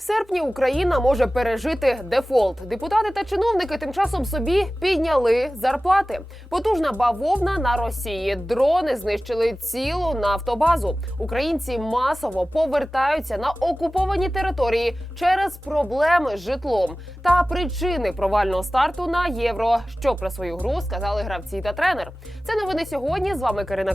В серпні Україна може пережити дефолт. Депутати та чиновники тим часом собі підняли зарплати. Потужна бавовна на Росії. Дрони знищили цілу нафтобазу. Українці масово повертаються на окуповані території через проблеми з житлом та причини провального старту на євро. Що про свою гру сказали гравці та тренер. Це новини сьогодні. З вами Карина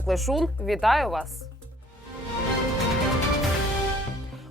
Клишун. Вітаю вас.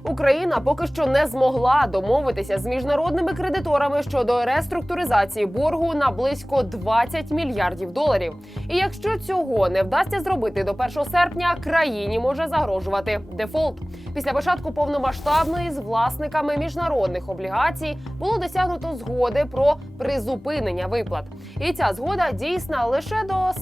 Україна поки що не змогла домовитися з міжнародними кредиторами щодо реструктуризації боргу на близько 20 мільярдів доларів. І якщо цього не вдасться зробити до 1 серпня, країні може загрожувати дефолт. Після початку повномасштабної з власниками міжнародних облігацій було досягнуто згоди про призупинення виплат. І ця згода дійсна лише до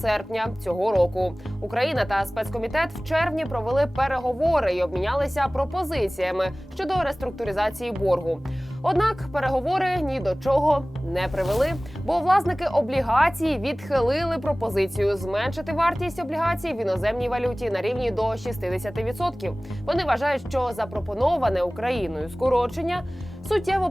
серпня цього року. Україна та спецкомітет в червні провели переговори і обмінялися пропозиціями щодо реструктуризації боргу. Однак переговори ні до чого не привели, бо власники облігацій відхилили пропозицію зменшити вартість облігацій в іноземній валюті на рівні до 60%. Вони вважають, що запропоноване Україною скорочення суттєво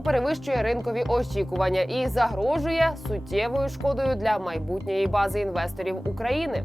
перевищує ринкові очікування і загрожує суттєвою шкодою для майбутньої бази інвесторів України.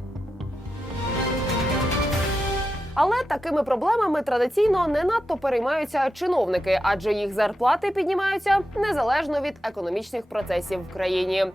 Але такими проблемами традиційно не надто переймаються чиновники, адже їх зарплати піднімаються незалежно від економічних процесів в країні.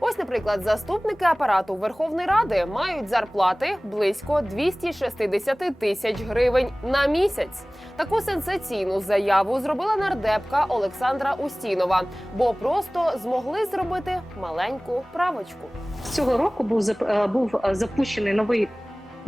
Ось, наприклад, заступники апарату Верховної Ради мають зарплати близько 260 тисяч гривень на місяць. Таку сенсаційну заяву зробила нардепка Олександра Устінова, бо просто змогли зробити маленьку правочку. Цього року був е, був е, запущений новий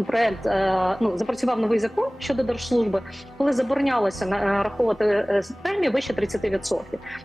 проект. е, Ну запрацював новий закон щодо держслужби, коли заборонялося е, рахувати е, премії вище 30%.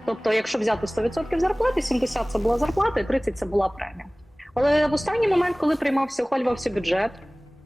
Тобто, якщо взяти 100% зарплати, 70% це була зарплата, і 30% це була премія. Але в останній момент, коли приймався, ухвалювався бюджет.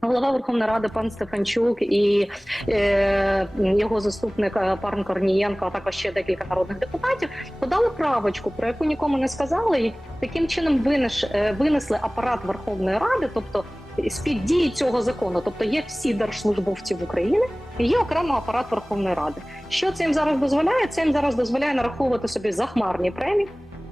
Голова Верховної Ради пан Стефанчук і е, його заступник пан Корнієнко, а також ще декілька народних депутатів подали правочку, про яку нікому не сказали, і таким чином винеш, винесли апарат Верховної Ради, тобто з під дії цього закону, тобто є всі держслужбовці в Україні і є окремо апарат Верховної Ради. Що це їм зараз дозволяє? Це їм зараз дозволяє нараховувати собі захмарні премії.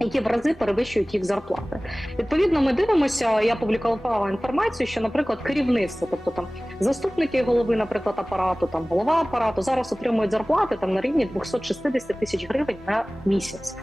Які в рази перевищують їх зарплати. Відповідно, ми дивимося. Я публікувала інформацію, що, наприклад, керівництво, тобто там заступники голови, наприклад, апарату, там голова апарату, зараз отримують зарплати там на рівні 260 тисяч гривень на місяць.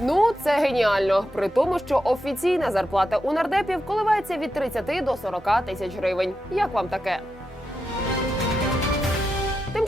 Ну, це геніально. При тому, що офіційна зарплата у нардепів коливається від 30 до 40 тисяч гривень. Як вам таке?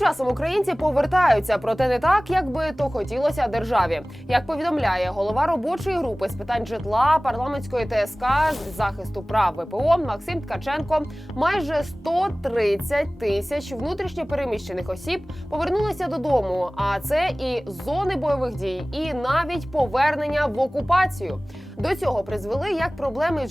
Часом українці повертаються, проте не так, як би то хотілося державі. Як повідомляє голова робочої групи з питань житла парламентської ТСК з захисту прав ВПО Максим Ткаченко, майже 130 тисяч внутрішньо переміщених осіб повернулися додому. А це і зони бойових дій, і навіть повернення в окупацію. До цього призвели як проблеми з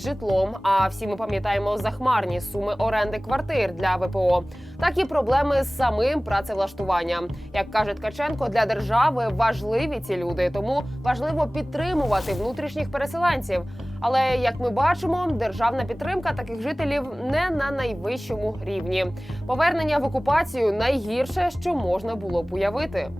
житлом. А всі ми пам'ятаємо захмарні суми оренди квартир для ВПО, так і проблеми з самим працевлаштуванням. Як каже Ткаченко, для держави важливі ці люди, тому важливо підтримувати внутрішніх переселенців. Але як ми бачимо, державна підтримка таких жителів не на найвищому рівні. Повернення в окупацію найгірше, що можна було б уявити.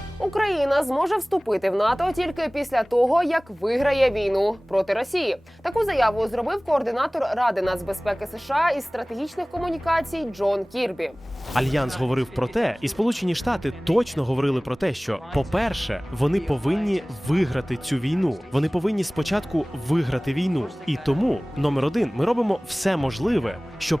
Україна зможе вступити в НАТО тільки після того, як виграє війну проти Росії. Таку заяву зробив координатор Ради нацбезпеки США із стратегічних комунікацій Джон Кірбі. Альянс говорив про те, і Сполучені Штати точно говорили про те, що, по-перше, вони повинні виграти цю війну. Вони повинні спочатку виграти війну. І тому, номер один, ми робимо все можливе, щоб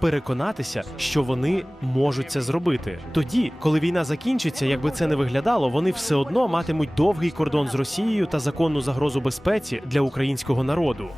переконатися, що вони можуть це зробити. Тоді, коли війна закінчиться, якби це не виглядало, вони все одно матимуть довгий кордон з Росією та законну загрозу безпеці для українського народу.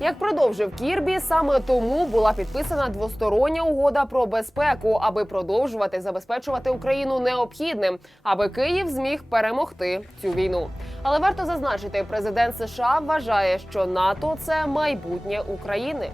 Як продовжив Кірбі, саме тому була підписана двостороння угода про безпеку, аби продовжувати забезпечувати Україну необхідним, аби Київ зміг перемогти цю війну. Але варто зазначити, президент США вважає, що НАТО це майбутнє України.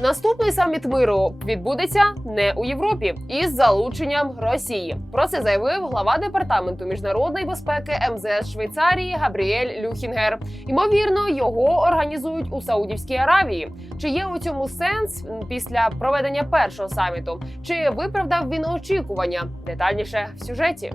Наступний саміт миру відбудеться не у Європі із залученням Росії. Про це заявив глава департаменту міжнародної безпеки МЗС Швейцарії Габріель Люхінгер. Ймовірно, його організують у Саудівській Аравії. Чи є у цьому сенс після проведення першого саміту? Чи виправдав він очікування? Детальніше в сюжеті.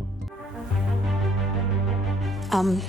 Um,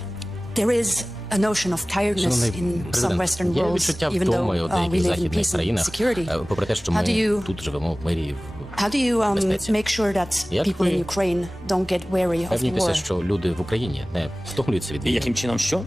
there is a notion of tiredness in some Western є worlds, відчуття even втоми though у uh, we деяких live in західних peace and країнах, security. е, попри те, що How ми do you- тут живемо в мирі, в How do you um, безпеці. make sure that Як people ви in Ukraine don't get weary of the war? що люди в Україні не втомлюються від війни. яким чином що?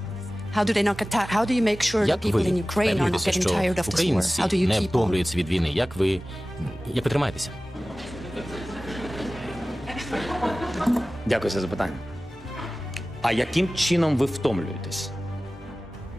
How do they not get ti- How do you make sure that people in Ukraine are not getting tired of this war? How do you не keep on? втомлюються від війни? Як ви як ви тримаєтеся? Дякую за запитання. А яким чином ви втомлюєтесь?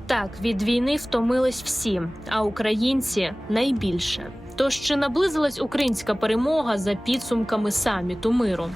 Так, від війни втомились всі, а українці найбільше. Тож чи наблизилась українська перемога за підсумками саміту миру?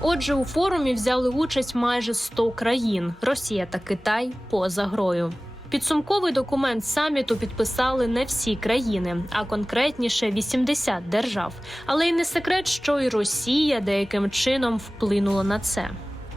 Отже, у форумі взяли участь майже 100 країн: Росія та Китай поза грою. Підсумковий документ саміту підписали не всі країни, а конкретніше 80 держав. Але й не секрет, що і Росія деяким чином вплинула на це.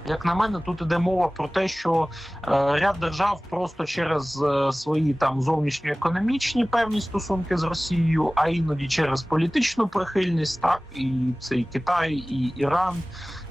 Як на мене, тут іде мова про те, що е, ряд держав просто через е, свої там зовнішньоекономічні певні стосунки з Росією, а іноді через політичну прихильність, так і це і Китай, і Іран,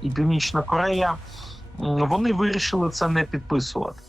і Північна Корея. Вони вирішили це не підписувати.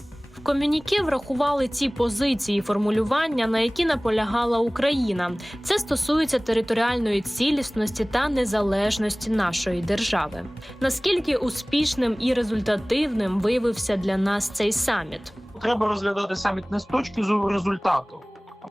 В комюніке врахували ті позиції формулювання, на які наполягала Україна. Це стосується територіальної цілісності та незалежності нашої держави. Наскільки успішним і результативним виявився для нас цей саміт? Треба розглядати саміт не з точки зору результату,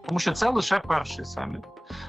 тому що це лише перший саміт,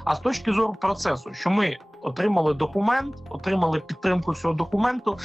а з точки зору процесу, що ми отримали документ, отримали підтримку цього документу,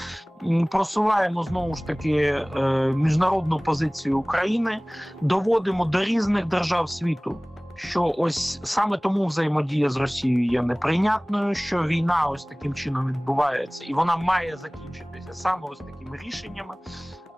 просуваємо знову ж таки е, міжнародну позицію України, доводимо до різних держав світу. Що ось саме тому взаємодія з Росією є неприйнятною, що війна ось таким чином відбувається, і вона має закінчитися саме ось такими рішеннями.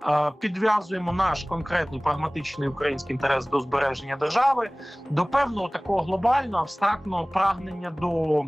Е, Підв'язуємо наш конкретний прагматичний український інтерес до збереження держави до певного такого глобального абстрактного прагнення до е,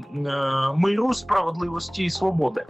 миру, справедливості і свободи.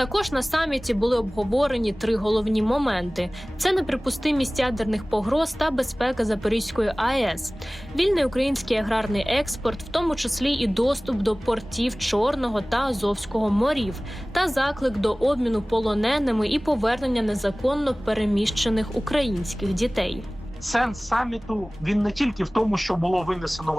Також на саміті були обговорені три головні моменти: це неприпустимість ядерних погроз та безпека Запорізької АЕС, вільний український аграрний експорт, в тому числі і доступ до портів Чорного та Азовського морів, та заклик до обміну полоненими і повернення незаконно переміщених українських дітей. Сенс саміту він не тільки в тому, що було винесено в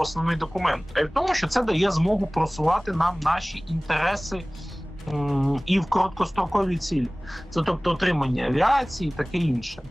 основний документ, а й в тому, що це дає змогу просувати нам наші інтереси і в короткостроковій цілі, це тобто отримання авіації, і таке інше.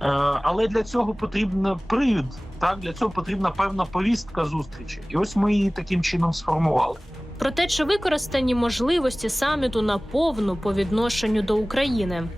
Е, Але для цього потрібен привід. Так для цього потрібна певна повістка зустрічі, і ось ми її таким чином сформували. Проте чи використані можливості саміту наповну по відношенню до України?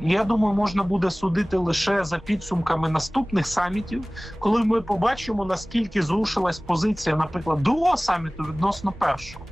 Я думаю, можна буде судити лише за підсумками наступних самітів, коли ми побачимо наскільки зрушилась позиція, наприклад, другого саміту відносно першого.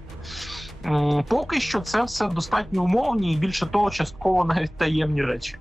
Поки що це все достатньо умовні і більше того, частково навіть таємні речі.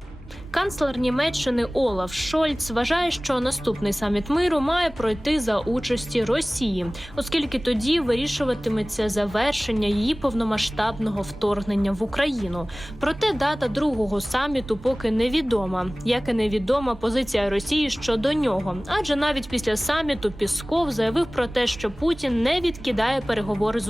Канцлер Німеччини Олаф Шольц вважає, що наступний саміт миру має пройти за участі Росії, оскільки тоді вирішуватиметься завершення її повномасштабного вторгнення в Україну. Проте дата другого саміту поки невідома, як і невідома позиція Росії щодо нього. Адже навіть після саміту Пісков заявив про те, що Путін не відкидає переговори з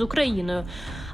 Україною.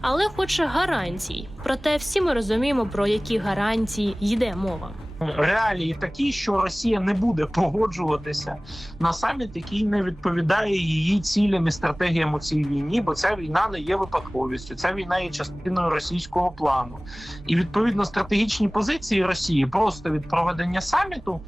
Але хоче гарантій. Проте всі ми розуміємо, про які гарантії йде мова. Реалії такі, що Росія не буде погоджуватися на саміт, який не відповідає її цілям і стратегіям у цій війні, бо ця війна не є випадковістю. Ця війна є частиною російського плану. І відповідно стратегічні позиції Росії просто від проведення саміту.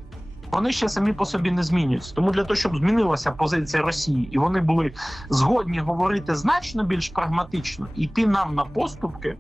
Вони ще самі по собі не змінюються. Тому для того, щоб змінилася позиція Росії, і вони були згодні говорити значно більш прагматично, йти нам на поступки,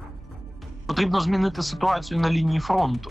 потрібно змінити ситуацію на лінії фронту.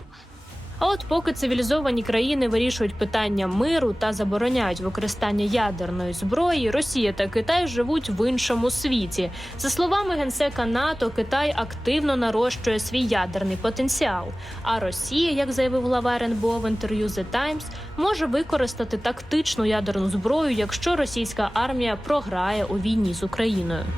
А от поки цивілізовані країни вирішують питання миру та забороняють використання ядерної зброї, Росія та Китай живуть в іншому світі. За словами генсека НАТО, Китай активно нарощує свій ядерний потенціал. А Росія, як заявив глава РНБО в інтерв'ю The Times, може використати тактичну ядерну зброю, якщо російська армія програє у війні з Україною.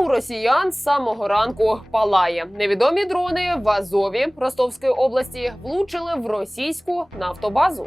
У росіян з самого ранку палає. Невідомі дрони в Азові Ростовської області влучили в російську нафтобазу.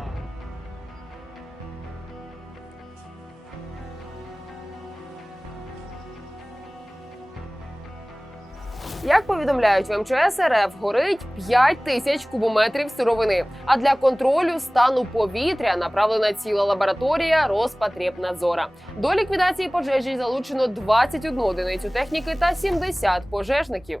Як повідомляють в МЧС РФ, горить 5 тисяч кубометрів сировини. А для контролю стану повітря направлена ціла лабораторія Роспотребнадзора. До ліквідації пожежі залучено 21 одиницю техніки та 70 пожежників.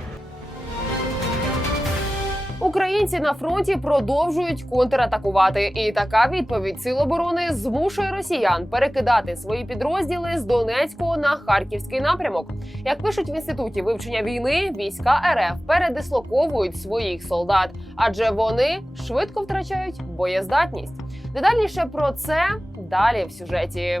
Українці на фронті продовжують контратакувати, і така відповідь Сил оборони змушує росіян перекидати свої підрозділи з Донецького на харківський напрямок. Як пишуть в інституті вивчення війни, війська РФ передислоковують своїх солдат, адже вони швидко втрачають боєздатність. Детальніше про це далі в сюжеті.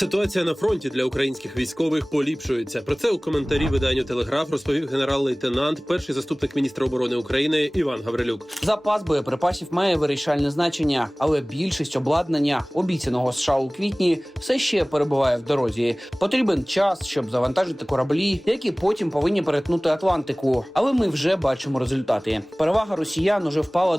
Ситуація на фронті для українських військових поліпшується. Про це у коментарі виданню Телеграф розповів генерал-лейтенант, перший заступник міністра оборони України Іван Гаврилюк. Запас боєприпасів має вирішальне значення, але більшість обладнання, обіцяного США у квітні, все ще перебуває в дорозі. Потрібен час, щоб завантажити кораблі, які потім повинні перетнути Атлантику. Але ми вже бачимо результати. Перевага росіян уже впала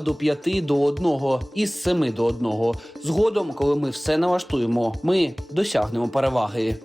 до 5 до 1 із 7 до 1. Згодом, коли ми все налаштуємо, ми досягнемо переваги.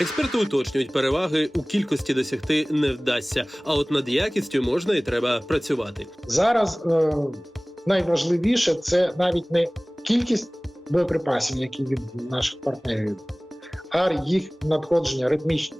Експерти уточнюють, переваги у кількості досягти не вдасться. А от над якістю можна і треба працювати. Зараз е, найважливіше це навіть не кількість боєприпасів, які від наших партнерів, а їх надходження ритмічні.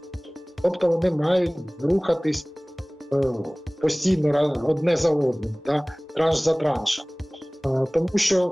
Тобто вони мають рухатись е, постійно одне за одним, да? транш за траншем. Е, тому що,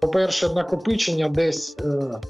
по-перше, накопичення десь е,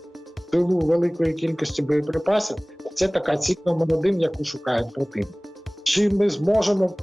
в тилу великої кількості боєприпасів це така ціль номер яку шукає противник. Чи ми зможемо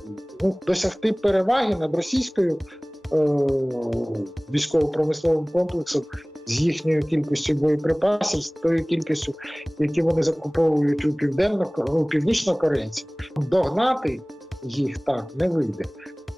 ну, досягти переваги над російською е, військово-промисловим комплексом з їхньою кількістю боєприпасів, з тою кількістю, які вони закуповують у південно у північно-корейців, догнати їх так не вийде.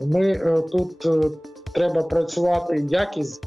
Ми е, тут е, треба працювати якість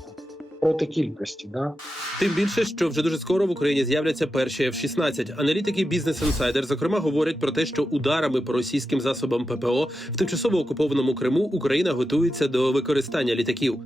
проти кількості. Да? Тим більше, що вже дуже скоро в Україні з'являться перші F-16. Аналітики Business Insider, зокрема, говорять про те, що ударами по російським засобам ППО в тимчасово окупованому Криму Україна готується до використання літаків.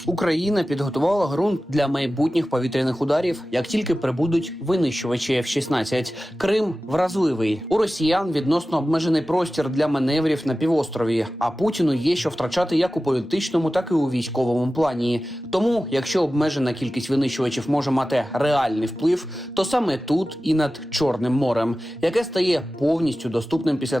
Україна підготувала ґрунт для майбутніх повітряних ударів, як тільки прибудуть винищувачі F-16. Крим вразливий у росіян відносно обмежений простір для маневрів на півострові. А Путіну є що втрачати як у політичному, так і у військовому плані. Тому, якщо обмежена кількість винищувачів може мати реальний вплив, то саме тут і над Чорним морем, яке стає повністю доступним після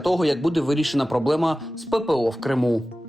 того, як буде вирішена проблема з ППО в Криму.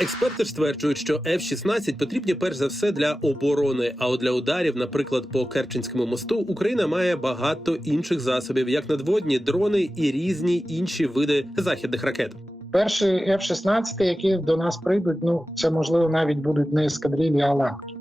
Експерти ж стверджують, що F-16 потрібні перш за все для оборони. А от для ударів, наприклад, по Керченському мосту, Україна має багато інших засобів, як надводні дрони і різні інші види західних ракет. Перші F-16, які до нас прийдуть, ну це можливо навіть будуть не ескадрилі, а ланки.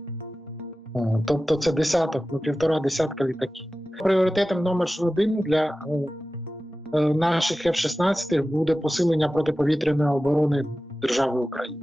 Тобто це десяток, ну півтора десятка літаків. Пріоритетом номер один для е, е, наших F-16 буде посилення протиповітряної оборони держави України.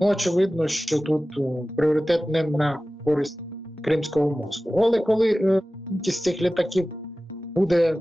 Ну, очевидно, що тут е, пріоритет не на користь Кримського мосту. Але коли е, кількість цих літаків буде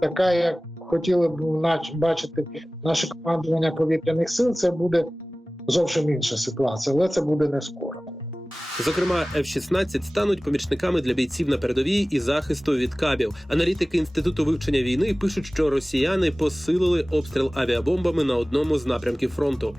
така, як хотіли б бачити наше командування повітряних сил, це буде зовсім інша ситуація, але це буде не скоро. Зокрема, F-16 стануть помічниками для бійців на передовій і захисту від кабів. Аналітики інституту вивчення війни пишуть, що росіяни посилили обстріл авіабомбами на одному з напрямків фронту.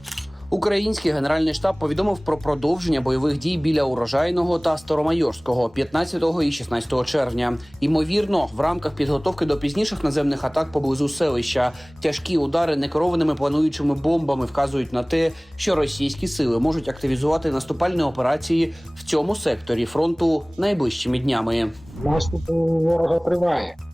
Український генеральний штаб повідомив про продовження бойових дій біля урожайного та старомайорського 15 і 16 червня. Ймовірно, в рамках підготовки до пізніших наземних атак поблизу селища тяжкі удари некерованими плануючими бомбами вказують на те, що російські сили можуть активізувати наступальні операції в цьому секторі фронту найближчими днями. Наступ ворога триває.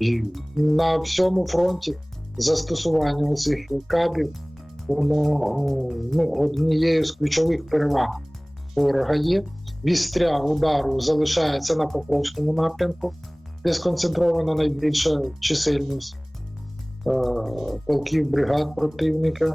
І на всьому фронті застосування цих кабів воно ну, однією з ключових переваг ворога є. Вістря удару залишається на Покровському напрямку, де сконцентрована найбільша чисельність е, полків бригад противника.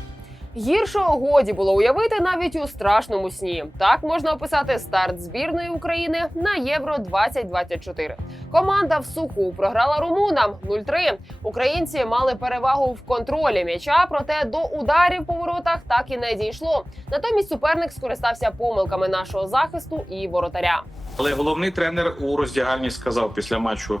Гіршого годі було уявити навіть у страшному сні. Так можна описати старт збірної України на Євро 2024 Команда в суху програла румунам 0-3. Українці мали перевагу в контролі м'яча, проте до ударів по воротах так і не дійшло. Натомість суперник скористався помилками нашого захисту і воротаря. Але головний тренер у роздягальні сказав після матчу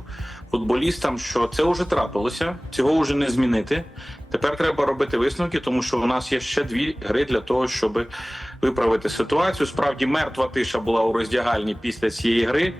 футболістам, що це вже трапилося, цього вже не змінити. Тепер треба робити висновки, тому що у нас є ще дві гри для того, щоб виправити ситуацію. Справді мертва тиша була у роздягальні після цієї гри.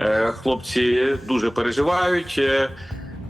Е, Хлопці дуже переживають. Е,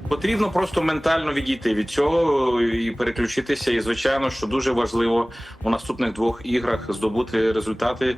Потрібно просто ментально відійти від цього і переключитися. І звичайно, що дуже важливо у наступних двох іграх здобути результати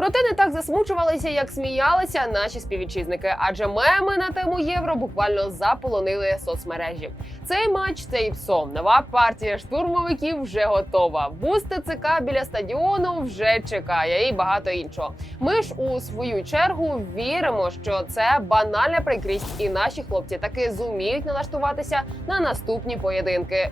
Проте не так засмучувалися, як сміялися наші співвітчизники, адже меми на тему євро буквально заполонили соцмережі. Цей матч це і псом. Нова партія штурмовиків вже готова. Бус ТЦК біля стадіону вже чекає і багато іншого. Ми ж у свою чергу віримо, що це банальна прикрість, і наші хлопці таки зуміють налаштуватися на наступні поєдинки.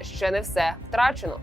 Ще не все втрачено.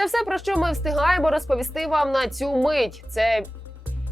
Це все про що ми встигаємо розповісти вам на цю мить. Це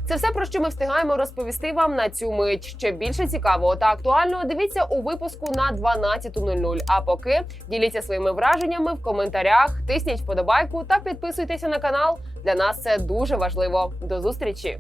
це все про що ми встигаємо розповісти вам на цю мить. Ще більше цікавого та актуального дивіться у випуску на 12.00. А поки діліться своїми враженнями в коментарях, тисніть вподобайку та підписуйтеся на канал. Для нас це дуже важливо. До зустрічі!